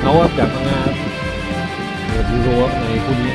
เขาอะจากพังงาเกิดยูโรครับในคู่นี้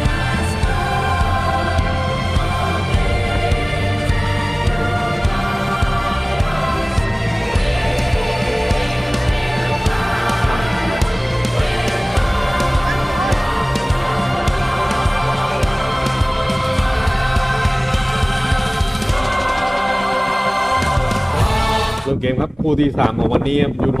เกมครับ คู่ที่สามของวันนี้ยูโร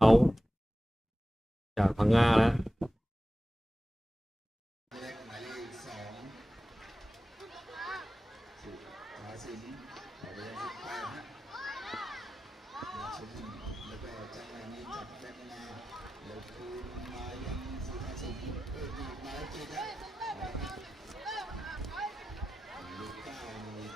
เอาจากพังงาแล้ว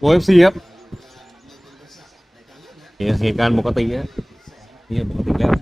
โอเอฟซีครับเหตุการณ์ปกติฮะนี่ปกติแล้ว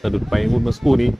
สะดุดไปวุ้นมาสกู่นี้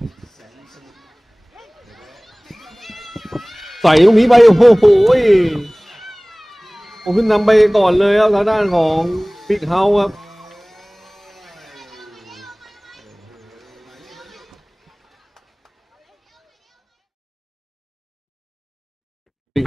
ใส่ลูกนี้ไป โอ้โหยโอ้ขึ้นนำไปก่อนเลยครับทางด้านของพิกเฮาครับ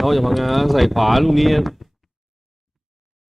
เฮาส์จะพังงาใส่ขวาลูกนี้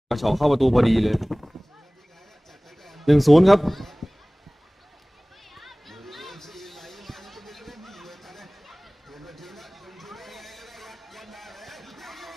กระชอกเข้าประตูพอดีเลยหนึ่งศูนย์ครับ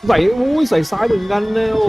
ใส่อุ้ยใส่ซ้ายเหมือนกันนะโอ้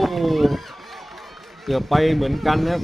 เกือบไปเหมือนกันนะครับ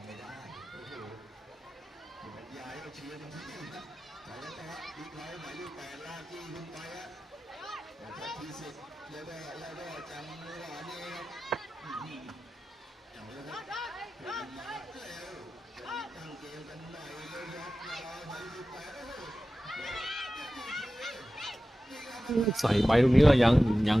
ใส่ใบตรงนี้ก็ยังยัง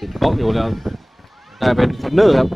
ติดบล็อกอยู่แล้วแต่เป็นคอนเนอร์ครับ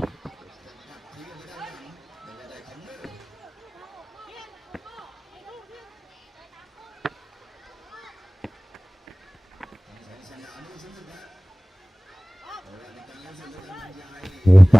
ไป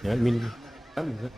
เดี๋ยวมินแป๊บนึงครับ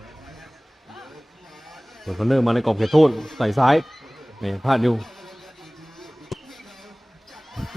ส่วนคอนเนอร์มาในกรอบเขตโทษใส่ซ้ายนี่พลาดอยู่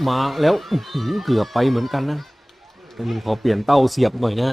มาแล้วเกือบไปเหมือนกันนะแต่มันขอเปลี่ยนเต้าเสียบหน่อยนะ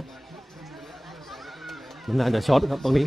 มันน่าจะช็อตครับตรงนี้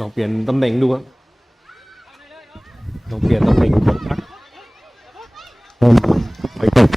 ลองเปลี่ยนตำแหน่งดูครับลองเปลี่ยนตำแหน่งของพัก ไปตก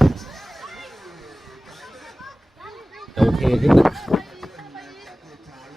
จะโอเคขึ้นนะ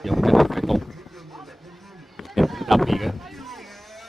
เดี๋ยวมันจะไปตกเดี๋ยวดับอีกอะ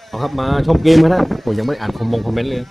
เอาครับมา ชมเกมกันนะผมยังไม่ได้อ่านคอมมงคอมเมนต์เลย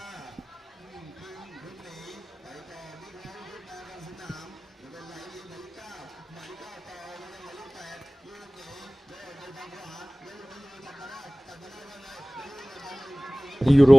ยูโร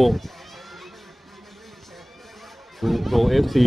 ยูโรเอฟซี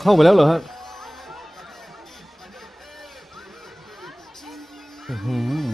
เข้าไปแล้วเหรอฮะอื้อหือ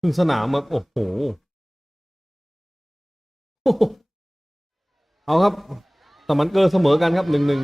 ครึ่งสนามมาโอ้โหโอ้โห เอาครับ สมันเกอร์เสมอกันครับหนึ่งหนึ่ง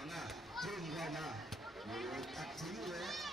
하나, 둘, 하나, 딱 들이래.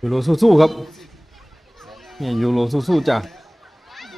ยูโรสู้ๆครับนี่ยูโรสู้ๆจ้ะ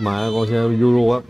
หมายกองเชียร์ยูโรครับ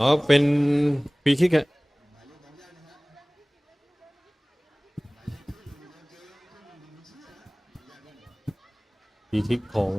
อ๋อเป็นฟรีคิกฮะ ฟรีคิกของ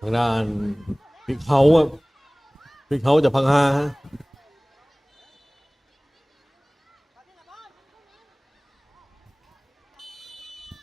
ทางด้านบิ๊กเฮาอะพิกเฮาจะพังฮาฮะ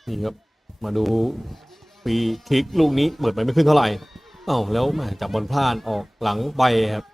นี่ครับ มาดูฟรีคิกลูกนี้เปิดไปไม่ขึ้นเท่าไหร่อ้าวแล้วแหมจับบอลพลาดออกหลังไปครับ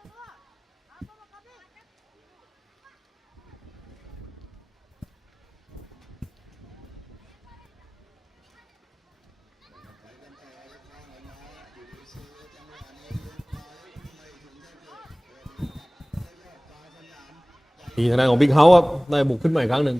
ทีทางด้านของบิ๊กเฮาส์ครับได้บุกขึ้นมาอีกครั้งหนึ่ง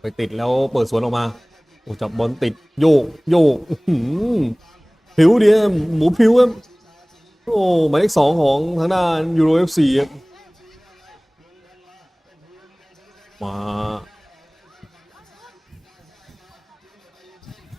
ไปติดแล้วเปิดสวนออกมาโอ้จับบอลติดโยกโยกผิวเดียวหมูผิวครับโอ้หมายเลขสองของทางด้านยูโรเอฟซีครับมา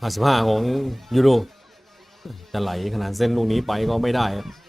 55ของยูโรจะไหลขนาดเส้นลูกนี้ไปก็ไม่ได้ครับ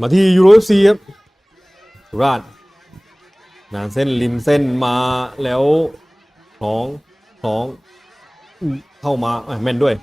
มาที่ยูโรเอฟซีครับสุราษฎร์นานเส้นริมเส้นมาแล้วสองสองอืมเข้ามาแม่นด้วย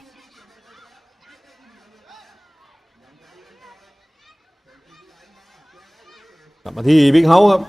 กลับมาที่บิ๊กเฮาส์ครับ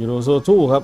ยูโรโซชูครับ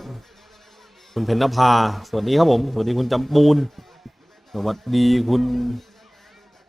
คุณเพญนภา สวัสดีครับผม สวัสดีคุณจำปูน สวัสดีคุณ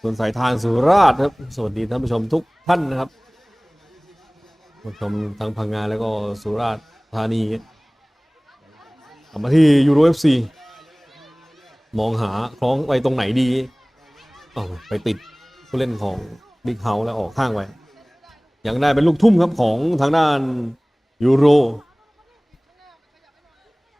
ส่วนสายทางสุราษฎร์ครับ สวัสดีท่านผู้ชมทุก ท่านนะครับผู้ชมทั้งพังงาแล้วก็สุราษฎร์ธานีกลับมาที่ยูโรเอฟซีมองหาคล้องไปตรงไหนดีอ้าไปติดผู้เล่นของบิ๊กเฮาแล้วออกข้างไว้ยังได้เป็นลูกทุ่มครับของทางด้านยูโร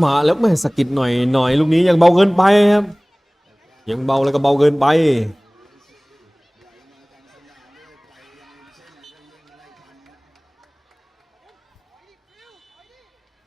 มาแล้วแม่สกิดหน่อยหน่อยลูกนี้ยังเบาเกินไปครับ ยังเบาแล้วก็เบาเกินไป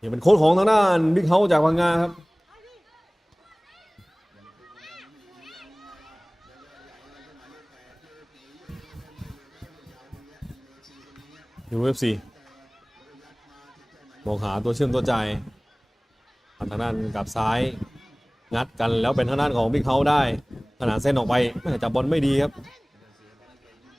นี่เป็นโค้ชของทางด้านบิ๊กเฮาจากพังงาครับยูเอฟซีมองหาตัวเชื่อมตัวใจ ทางด้านกับซ้ายงัดกันแล้วเป็นทางด้านของบิ๊กเฮาได้ขนาดเส้นออกไปแม่จับบอลไม่ดีครับ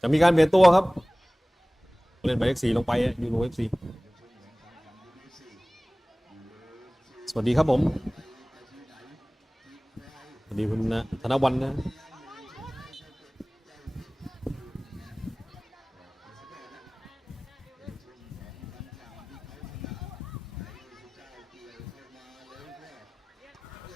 จะมีการเปลี่ยนตัวครับ เล่นหมายเลขสี่ลงไปยูโรเอฟซีสวัสดีครับผม สวัสดีคุณนะธนวันนะ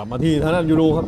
ลับมาที่ทางด้านยูโรครับ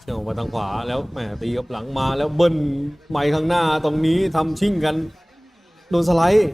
เชื่อมออกมาทางขวาแล้วแหมตีกับหลังมาแล้วเบิ้ลไม้ข้างหน้าตรงนี้ทำชิ่งกันโดนสไลด์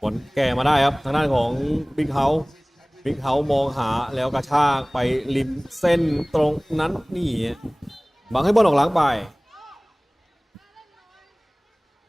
ผลแก้มาได้ครับทางด้านของบิ๊กเฮาส์บิ๊กเฮาส์มองหาแล้วกระชากไปริมเส้นตรงนั้นนี่บังให้บอลออกหลังไป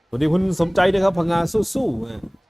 สวัสดีคุณสมใจด้วยครับพังงาสู้ๆ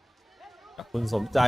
คุณสมใจ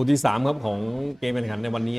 อยู่ในคู่ที่3ครับของเกมแข่งขันในวันนี้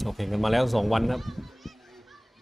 เราแข่งกันมาแล้วสองวันครับ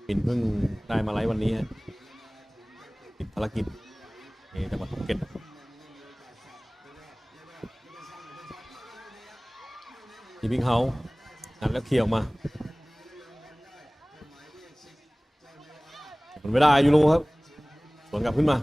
ปินเพิ่งได้มาไลฟ์วันนี้ฮะติดภารกิจในจังหวัดภูเก็ตทีพิงเฮานัดแล้วเคลียร์ออกมามันไม่ได้ยูโรครับสวนกลับขึ้นมา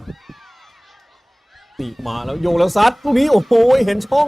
ติมาแล้วโยงแล้วซัดลูกนี้โอ้โหเห็นช่อง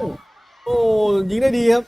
โอ้ยิงได้ดีครับ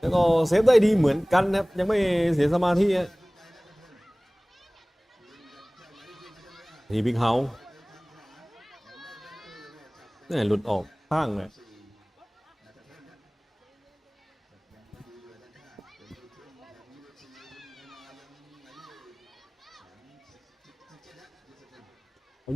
แล้วก็เซฟได้ดีเหมือนกันนะครับ ยังไม่เสียสมาธิฮะทีบิ๊กเฮาส์นี่หลุดออกข้างเลย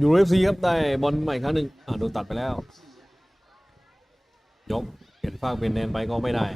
ยูโรเอฟซีครับได้บอลใหม่ครั้งหนึ่งอ่าโดนตัดไปแล้ว ยกเปลี่ยนฟากเป็นแนนไปก็ไม่ได้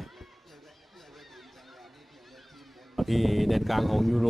ที่แดนกลางของยูโร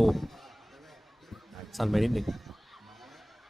สั้นไปนิดหนึ่ง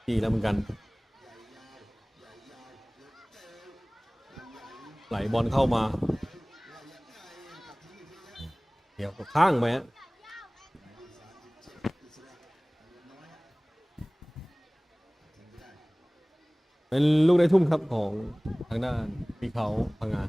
ที่แล้วเหมือนกัน ไหลบอลเข้ามา เดี๋ยวข้างไปฮะ เป็นลูกได้ทุ่มครับของทางด้านปีเขาพังงาน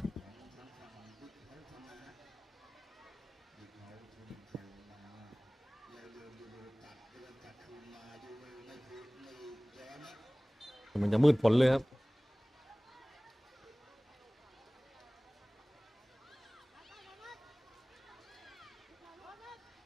มันจะมืดฝนเลยครับ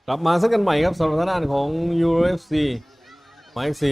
กลับมาสักกันใหม่ครับสำหรับทางด้านของ Euro FC มา FC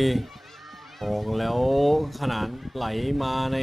ออกแล้วขนานไหลมาใน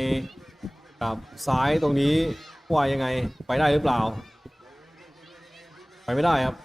กับซ้ายตรงนี้ว่ายังไงไปได้หรือเปล่า ไปไม่ได้ครับ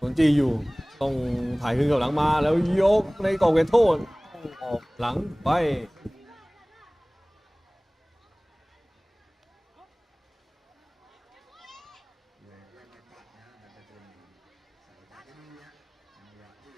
สนจีอยู่ต้องถ่ายขึ้นกับหลังมาแล้วยกในกรอบเขตโทษออกหลังไป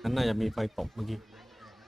นั้นน่าจะมีไฟตกเมื่อกี้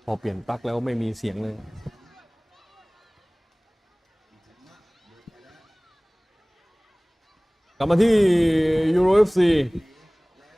พอเปลี่ยนปลั๊กแล้วไม่มีเสียงเลยกลับมาที่ Euro FC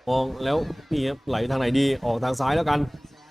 มองแล้วนี่ครับไหลทางไหนดีออกทางซ้ายแล้วกัน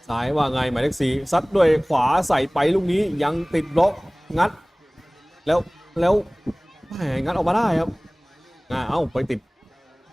ซ้ายว่าไงหมายเลขสี่ซัดด้วยขวาใส่ไปลูกนี้ยังติดบล็อกงัด แล้วแล้วแหมงัดออกมาได้ครับอ่าเอ้าไปติด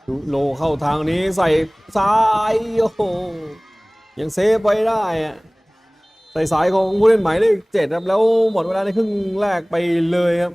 ยูโรเข้าทางนี้ใส่ซ้ายโอ้ยังเซฟไว้ได้อะ ส่สายของผู้เล่นหมายเลขเจ็ดครับแล้วหมดเวลาในครึ่งแรกไปเลยครับ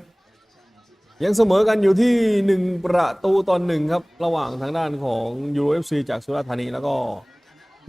ยังเสมอกันอยู่ที่1ประตูตอนหนึ่งครับ ระหว่างทางด้านของ Euro FC จากสุราษฎร์ธานีแล้วก็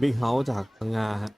Big House จากพังงาฮะ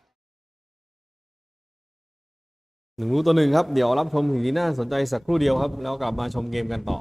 หนึ่งรู้ตัวหนึ่งครับ เดี๋ยวรับชมสิ่งที่น่าสนใจสักครู่เดียวครับ แล้วกลับมาชมเกมกันต่อ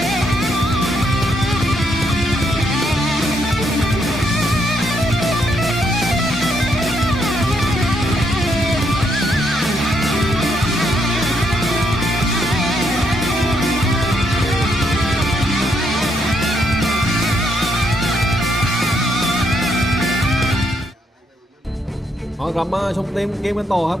ลับมาชมเต็มเกมกันต่อครับ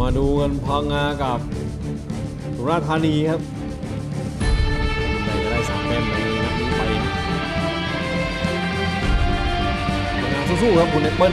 มาดูกันพังงากับสุราษฎร์ธานีครับใครจะได้สามแต้มในนัดนี้ไปพังงาสู้ๆครับคุณแอปเปิ้ล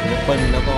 คุณแอปเปิ้ลแล้วก็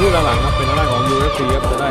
ต่อครับในครึ่หลังครับเป็นทางด้านของ UFC ครับจะได้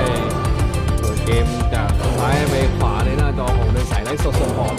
เปิดเกมจากซ้ายไปขวาในหน้าจอของในสายไลฟ์สดสปอร์ต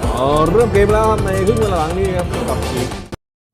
เอ่อเริ่มเกมแล้วครับในครึ่งหลังนี่ครับกับอีก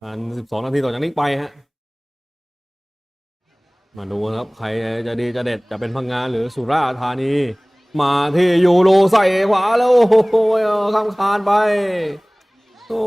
อัน12 นาทีต่อจากนี้ไปฮะมาดูครับ ใครจะดีจะเด็ดจะเป็นพังงานหรือสุราธานี มาที่ยูโรใส่ขวาแล้ว โอ้โหข้ามคานไป โอ้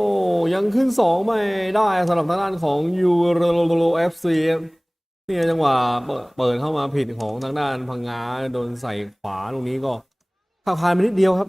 ยังขึ้นสองไม่ได้สำหรับทางด้านของยูโรเอฟซีเนี่ยจังหวะเปิดเข้ามาผิดของทางด้านพังงาโดนใส่ขวาตรงนี้ก็ข้ามคานไปนิดเดียวครับ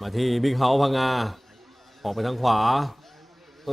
มาที่บิ๊กเฮาพังงาออกไปทางขวา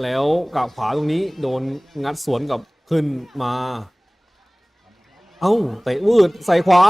แล้วกับขวาตรงนี้โดนงัดสวนกับขึ้นมา เอ้าเตะวืดใส่ขวา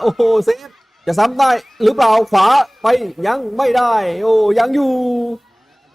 โอ้โหเซฟ จะซ้ำได้หรือเปล่าขวาไปยังไม่ได้ โอ้ยังอยู่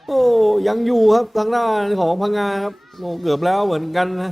โอ้ยังอยู่ครับทางด้านของพังงาครับโอ้เกือบแล้วเหมือนกันนะ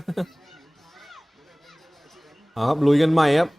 เอาครับลุยกันใหม่ครับ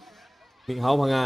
พิกเฮาพังงา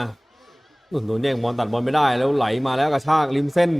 อุ่นโดนแย่งบอลตัดบอลไม่ได้แล้วไหลมาแล้วกระชากริมเส้น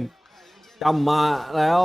จำมาแล้ว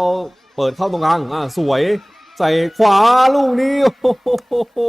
เปิดเข้าตรงกลางอ่าสวยใส่ขวาลูกนี้ โอ้โห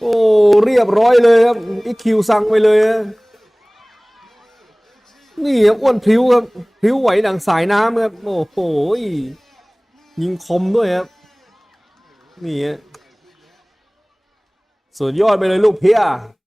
โอ้เรียบร้อยเลยครับอีคิวสั่งไปเลย นี่อ้วนพลิ้วครับพลิ้วไหวดังสายน้ำครับโอ้โหยิงคมด้วยครับนี่สุดยอดไปเลยลูกเพีย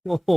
โอ้โห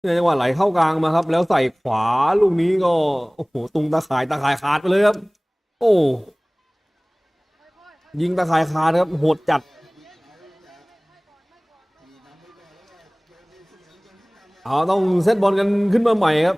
เนี่ยจังหวะไหลเข้ากลางมาครับ แล้วใส่ขวาลูกนี้ก็โอ้โหตุงตาข่ายตาข่ายขาดไปเลยครับ โอ้ยิงตาข่ายขาดครับโหดจัด เอาต้องเซตบอลกันขึ้นมาใหม่ครับ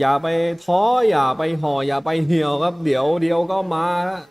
อย่าไปท้ออย่าไปห่ออย่าไปเหี่ยวครับ เดี๋ยวเดียวก็มา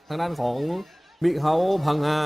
ทางด้านของบิ๊กเฮาพังงา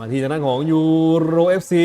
มาที่ทางด้านของยูโรเอฟซี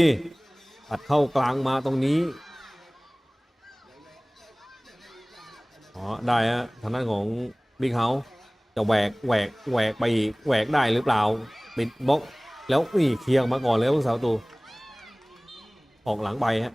ตัดเข้ากลางมาตรงนี้อ๋อได้ฮะทางด้านของบิ๊กเฮาจะแหวกแหวกแหวกไปอีกแหวกได้หรือเปล่าปิดบล็อกแล้วนี่เคียงมาก่อนเลยผู้สาวตู ออกหลังไปฮะ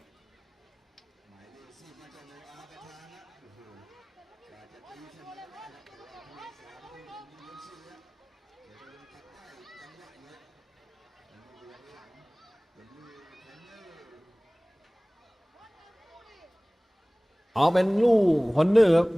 เอาเป็นลูกฮอนเนอร์ครับ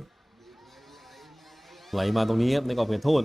ไหลมาตรงนี้ครับในกรอบเขตโทษ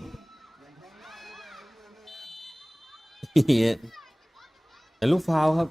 แต่ลูกฟาวครับ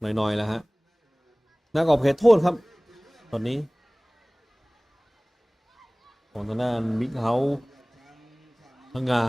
หน่อยๆแล้วฮะน้ากรอบเขตโทษครับ ตอนนี้ ของทางด้านบิ๊กเฮาพังงา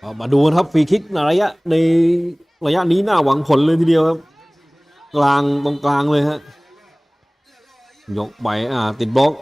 เอามาดูนะครับฟรีคิกในระยะใน ระยะนี้น่าหวังผลเลยทีเดียวครับ กลางตรงกลางเลยฮะ ยกใบอ่า ติดบล็อก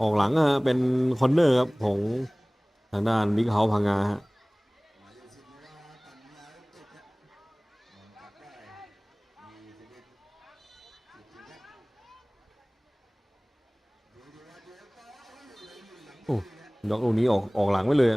ออกหลังอะเป็นคอนเนอร์ครับของทางด้านบิ๊กเฮาพังงาฮะโอ้ยกลูกนี้ออกออกหลังไว้เลย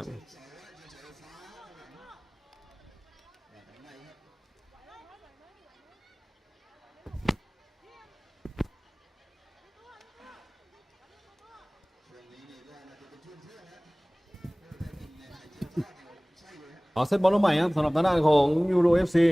อะเอาเซตบอลมาใหม่ครับสำหรับทางด้านของยูโรเอฟซี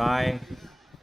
ตาย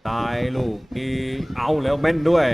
ตายลูกดีเอาแล้วแม่นด้วย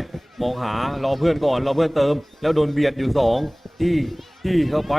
มองหารอเพื่อนก่อนรอเพื่อนเติม แล้วโดนเบียดอยู่สองจี้จี้เข้าไป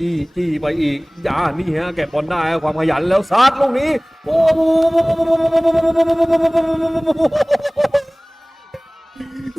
จี้จี้ไปอีกอย่านี่ฮะแกะบอลได้ครับความขยันแล้วซัดลูกนี้โอ้โห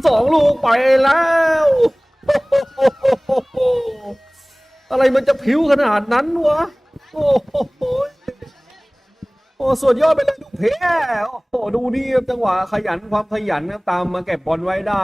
สองลูกไปแล้วอะไรมันจะผิวขนาดนั้นวะ โอ้โหโอ้ส่วนยอดไปเลยลูกเพโอ้โหดูนี่จังหวะขยันความขยันตามมาเก็บบอลไว้ได้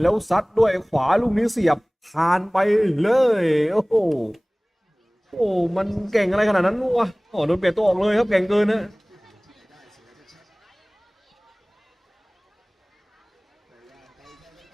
แล้วซัดด้วยขวาลูกนี้เสียบผ่านไปเลย โอ้โหโอ้มันเก่งอะไรขนาดนั้นวะโอ้โดนเปลี่ยนตัวออกเลยครับเก่งเกินนะ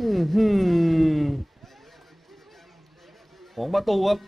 อือหือของประตูครับ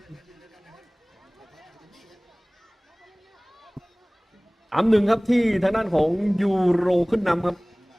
อันหนึ่งครับที่ทางด้านของยูโรขึ้นนำครับ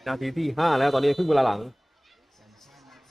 นาทีที่ห้าแล้วตอนนี้ครึ่งเวลาหลัง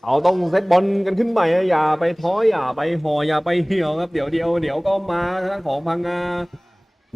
เอาต้องเซตบอลกันขึ้นใหม่อะอย่าไปท้ออย่าไปห่ออย่าไปเหี่ยวครับ เดี๋ยวเดียวเดี๋ยวก็มาทางด้านของพังงา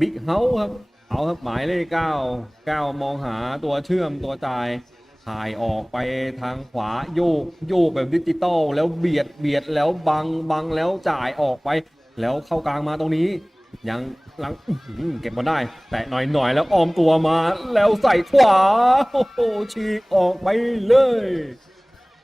บิ๊กเฮาครับเอาครับหมายเลขเก้าเก้ามองหาตัวเชื่อมตัวจ่ายถ่ายออกไปทางขวาโยกโยกแบบดิจิตอลแล้วเบียดเบียดแล้วบังบังแล้วจ่ายออกไป แล้วเข้ากลางมาตรงนี้ ยังหลังอื้อหือเก็บบอลได้ แต่หน่อยหน่อยๆ แล้วออมตัวมา แล้วใส่ขวา โอ้โหฉีกออกไปเลย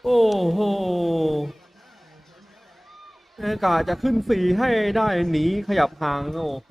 โอ้โหเอกาจะขึ้นสีให้ได้หนีขยับห่างโอ้โห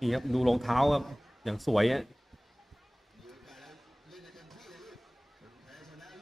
นี่ครับดูรองเท้าครับ อย่างสวยอะ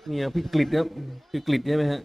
เนี่ยพี่กฤษครับพี่กฤษใช่ไหมฮะ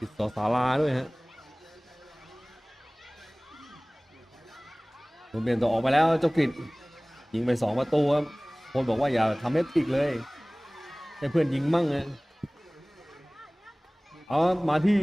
ติดต่อสาราด้วยฮะ โดนเปลี่ยนตัวออกไปแล้วเจ้ากฤษยิงไปสองประตูครับคนบอกว่าอย่าทำให้ติกเลย ให้เพื่อนยิงมั่งนะเอามาที่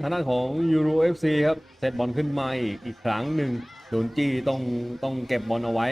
ทางด้านของยูโรเอฟซีครับเซตบอลขึ้นมาอีกอีกครั้งหนึ่งโดนจี้ต้องต้องเก็บบอลเอาไว้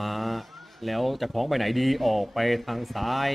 มาแล้วจะคล้องไปไหนดีออกไปทางซ้าย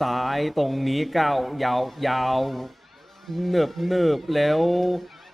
ซ้ายตรงนี้ก้าวยาวยาวเนิบเนิบแล้ว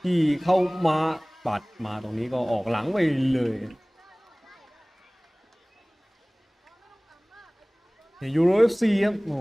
ที่เข้ามาปัดมาตรงนี้ก็ออกหลังไปเลย ยูโรเอฟซีครับโอ้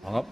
เอาครับ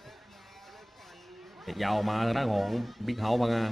เตะยาวมาทางด้านของบิ๊กเฮาส์พังงา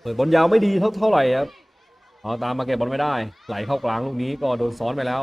เปิดบอลยาวไม่ดีเท่าเท่าไหร่ครับเอาตามมาเก็บบอลไม่ได้ ไหลเข้ากลางลูกนี้ก็โดนซ้อนไปแล้ว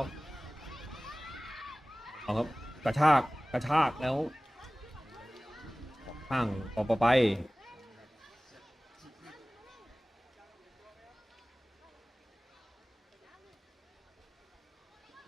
เอาครับกระชากกระชากแล้วข้างออกไป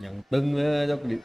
อย่าง ตึงเลยเจ้ากฤษ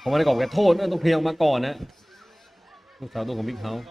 เขาไม่ได้ก่อแกโทษนะต้องเพลียงมาก่อนนะลูกสาวตัวของบิ๊กเฮาส์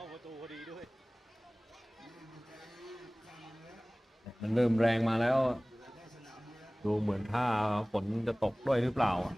มันเริ่มแรงมาแล้ว ดูเหมือนถ้าฝนจะตกด้วยหรือเปล่าอะ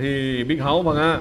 ที่บิ๊กเฮาส์พังงะ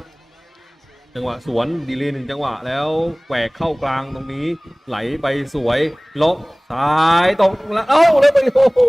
จังหวะสวนดีเลยหนึ่งจังหวะแล้วแหวกเข้ากลางตรงนี้ ไหลไปสวยล็อกซ้ายตรงแล้วเอ้าแล้วไปโอ้โห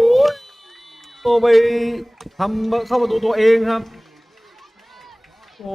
โอ้ไปทำเข้าประตูตัวเองครับ โอ้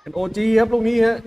เป็นโอจีครับลูกนี้ฮะ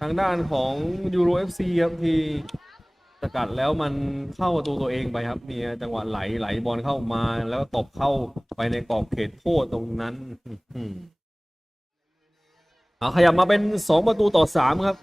ทางด้านของยูโรเอฟซีครับที่ สกัดแล้วมันเข้าประตูตัวเองไปครับเนี่ยจังหวะไหลไหลบอลเข้ามาแล้วตบเข้าไปในกรอบเขตโทษตรงนั้นเอาขยับมาเป็นสองประตูต่อสามครับ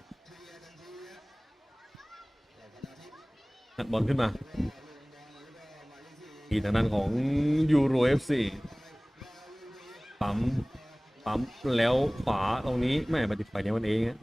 บอลขึ้นมาทีทางด้านของยูโรเอฟซีปั๊มปั๊มแล้วขวาตรงนี้แม่ปฏิไฟเนี่ยมันเองฮะ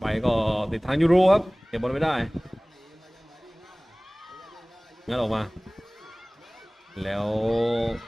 ไปก็ติดทางยูโรครับเก็บบอลไม่ได้งั้นออกมา แล้ว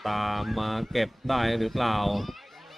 ตามมาเก็บได้หรือเปล่า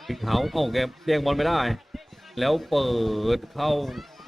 พิกเฮาโอ้าเก็บเรียงบอลไม่ได้ แล้วเปิดเข้า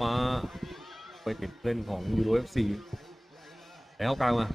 มาไปติดเล่นของยูโรเอฟซีแล้วกลางมา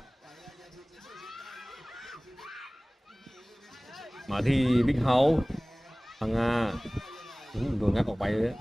มาที่บิ๊กเฮาส์พังงาโดนงัดออกไปเลย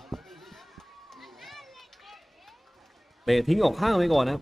เตะทิ้งออกข้างไปก่อนนะ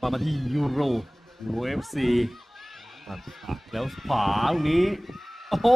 มามาที่ยูโรยูเอฟซีแล้วขวาตรงนี้ โอ้โห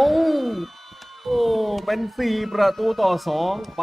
โอ้ เป็นสี่ประตูต่อสองไป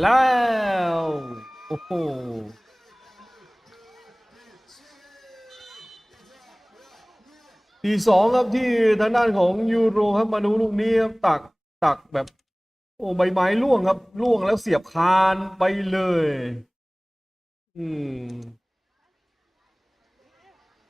แล้ว โอ้โหทีสองครับที่ทางด้านของยูโรครับมาดูลูกนี้ครับตัก ตักแบบ โอ้ใบไม้ร่วงครับร่วงแล้วเสียบคานไปเลย อืม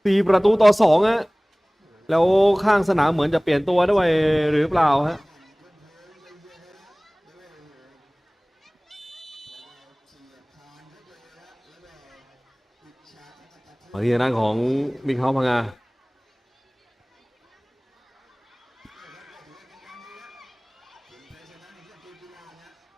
สี่ประตูต่อสองฮะแล้วข้างสนามเหมือนจะเปลี่ยนตัวด้วยหรือเปล่าฮะมาที่ทางด้านของมิกเฮาพังงา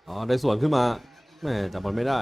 อ๋อ ได้สวนขึ้นมาแม่จับบอลไม่ได้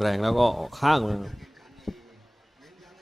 แรงแล้วก็ออกข้างเลย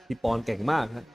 พี่ปอนเก่งมากฮะ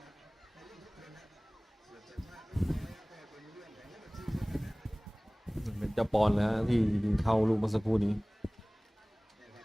เป็นเจ้าปอนแล้วที่ยิงเข้าลูกเมื่อสักครู่นี้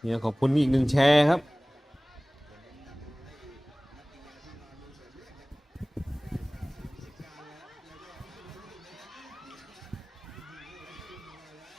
เนี่ยขอบคุณอีกหนึ่งแชร์ครับ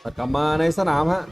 ตัดกลับมาในสนามฮะ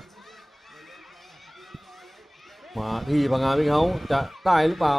มาที่พังงานพี่เขาจะได้หรือเปล่า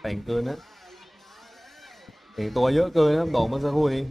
แต่งเกินนะแต่งตัวเยอะเกินนะดอกมื่อสักครู่นี้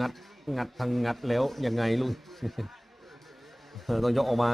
งัดงัดทางงัดแล้วยังไงลูกเออต้องยกออกมา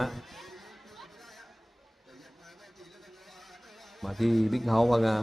มาที่บิ๊กเฮาพังงา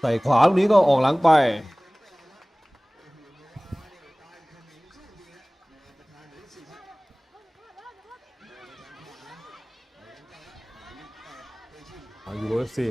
ใส่ขวาลูกนี้ก็ออกหลังไป อยูโรเอฟซีย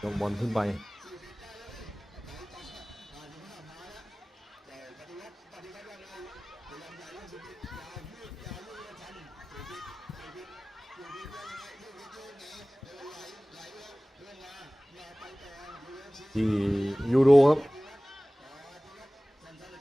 กบอลขึ้นไป ที่ยูโรครับ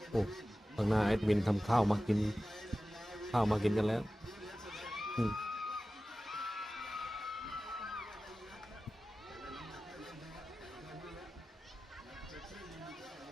โอ้ข้างหน้าแอดมินทำข้าวมากิน ข้าวมากินกันแล้ว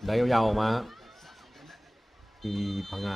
ได้ยาวๆออกมาทีพังงา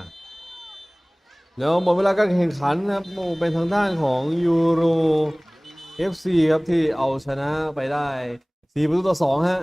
แล้วหมดเวลาการแข่งขันนะครับโอ้เป็นทางด้านของยูโร FC ครับที่เอาชนะไปได้4ประตูต่อ2ฮะ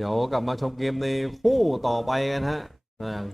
เดี๋ยวกลับมาชมเกมในคู่ต่อไปกันฮะทาง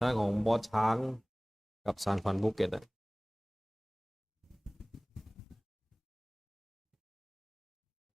ด้านของบอสช้างกับซานฟันบุกเก็ตอะ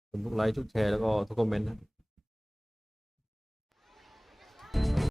คุณทุกไลค์ทุกแชร์แล้วก็ทุกคอมเมนต์นะ